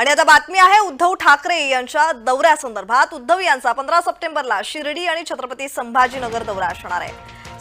आणि आता बातमी आहे उद्धव ठाकरे यांच्या दौऱ्यासंदर्भात उद्धव यांचा पंधरा सप्टेंबरला शिर्डी आणि छत्रपती संभाजीनगर दौरा असणार आहे.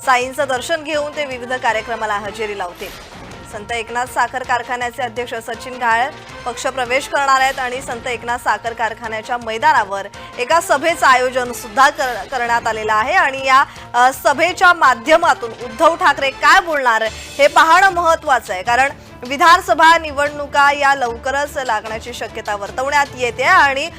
साईंचं दर्शन घेऊन ते विविध कार्यक्रमाला हजेरी लावतील. संत एकनाथ साखर कारखान्याचे अध्यक्ष सचिन घाळ पक्षप्रवेश करणार आहेत आणि संत एकनाथ साखर कारखान्याच्या मैदानावर एका सभेचं आयोजन सुद्धा कर- करण्यात आलेलं आहे आणि या सभेच्या माध्यमातून उद्धव ठाकरे काय बोलणार हे पाहणं महत्वाचं आहे. कारण विधानसभा निवडणुका या लवकरच लागण्याची शक्यता वर्तवण्यात येते आणि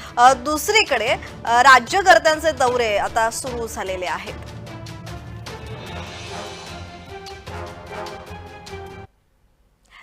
दुसरीकडे राज्यकर्त्यांचे दौरे आता सुरू झालेले आहेत.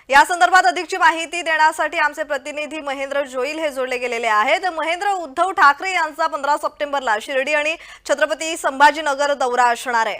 या संदर्भात अधिकची माहिती देण्यासाठी आमचे प्रतिनिधी महेंद्र जोईल हे जोडले गेलेले आहेत. महेंद्र उद्धव ठाकरे यांचा पंधरा सप्टेंबरला शिर्डी आणि छत्रपती संभाजीनगर दौरा असणार आहे.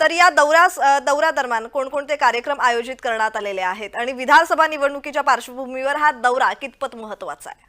तर या दौरा दौऱ्या दरम्यान कोणकोणते कार्यक्रम आयोजित करण्यात आलेले आहेत आणि विधानसभा निवडणुकीच्या पार्श्वभूमीवर हा दौरा कितपत महत्त्वाचा आहे?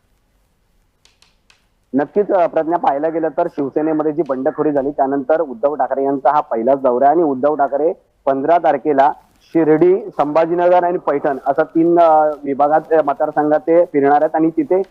नक्कीच प्रज्ञा पाहायला गेलं तर शिवसेनेमध्ये जी बंडखोरी झाली त्यानंतर उद्धव ठाकरे यांचा हा पहिलाच दौरा आहे आणि उद्धव ठाकरे पंधरा तारखेला शिर्डी संभाजीनगर आणि पैठण असं तीन विभागात मतदारसंघात ते फिरणार आहेत आणि तिथे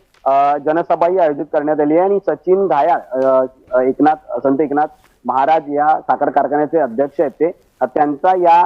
जनसभाही आयोजित करण्यात आली आहे आणि सचिन घायाळ एकनाथ संत एकनाथ महाराज या साखर कारखान्याचे अध्यक्ष आहेत ते. त्यांचा या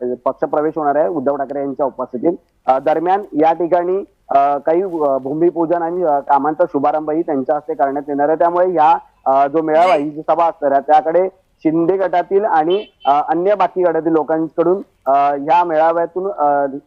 पक्ष पक्षप्रवेश होणार आहे उद्धव ठाकरे यांच्या उपस्थितीत. दरम्यान या ठिकाणी काही भूमिपूजन आणि कामांचा शुभारंभही त्यांच्या हस्ते करण्यात येणार आहे. त्यामुळे या जो मेळावा ही जी सभा असणार आहे त्याकडे शिंदे गटातील आणि अन्य बाकी गटातील लोकांकडून ह्या मेळाव्यातून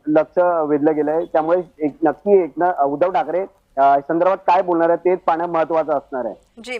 लक्ष वेधलं गेलंय त्यामुळे एक नक्की एक न- उद्धव ठाकरे संदर्भात काय बोलणार आहे तेच पाहणं महत्वाचं असणार आहे. जी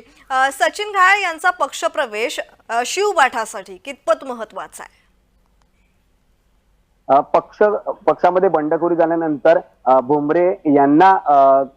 सचिन घाळ यांचा पक्षप्रवेश अ, शिवबाठासाठी कितपत महत्त्वाचा आहे? पक्ष पक्षामध्ये बंडखोरी झाल्यानंतर भुमरे यांना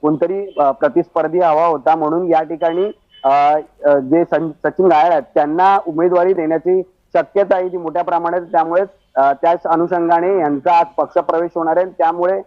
कोणतरी प्रतिस्पर्धी हवा होता म्हणून या ठिकाणी जे सचिन गायळ आहेत त्यांना उमेदवारी देण्याची शक्यता आहे ती मोठ्या प्रमाणात. त्यामुळे त्याच अनुषंगाने यांचा आज पक्षप्रवेश होणार आहे त्यामुळे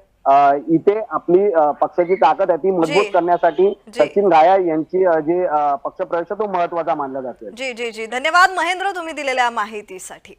इथे आपली पक्षाची ताकद आहे ती मजबूत जी. करण्यासाठी जी. सचिन गायळ यांची जे अ, पक्षप्रवेश आहे तो महत्त्वाचा मानला जातोय जी जी जी धन्यवाद महेंद्र तुम्ही दिलेल्या माहितीसाठी